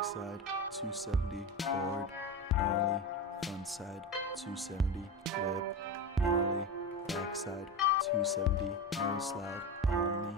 backside 270 board gnarly front side 270 flip, gnarly backside 270 no slide on me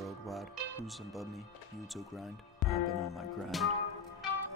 worldwide who's above me you to grind. I've been on my grind.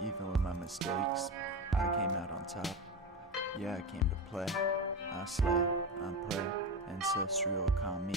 Even with my mistakes I came out on top. Yeah I came to play. I slay I pray. Ancestral call me.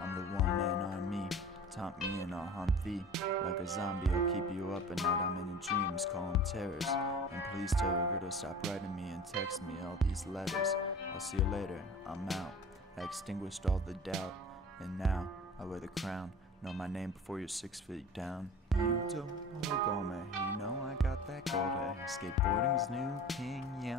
I'm the one man army Taunt me and I'll haunt thee Like a zombie, I'll keep you up at night I'm in your dreams, call them terrors And please tell your girl to stop writing me And text me all these letters. I'll see you later, I'm out. I extinguished all the doubt And now, I wear the crown. Know my name before you're six feet down. Yuto Horigome, you know I got that gold Skateboarding's new king, yeah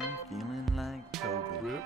I'm feeling like Kobe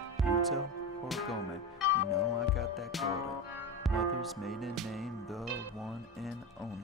or gomez you know I got that gold Mother's maiden name, one and only.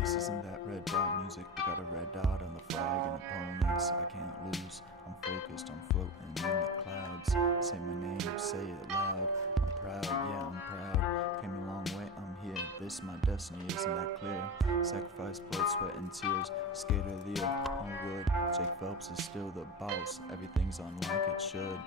This isn't that red dot music, We got a red dot on the flag and opponents. I can't lose, I'm focused, I'm floating in the clouds. Say my name, say it loud. I'm proud, yeah, I'm proud. Came a long way, I'm here. This my destiny, isn't that clear? Sacrifice, blood, sweat, and tears. Skater earth on wood. Jake Phelps is still the boss. Everything's on like it should.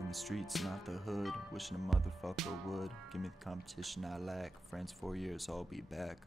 In the streets, not the hood. Wishing a motherfucker would. Give me the competition I lack. Friends, four years, I'll be back.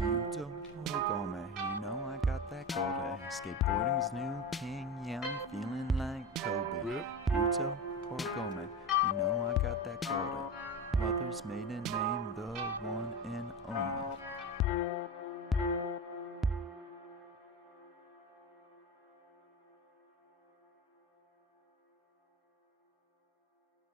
Yuto Horigome, you know I got that gold. Skateboarding's new king, yeah, I'm feeling like Kobe. Yuto Horigome, you know I got that gold. Mother's maiden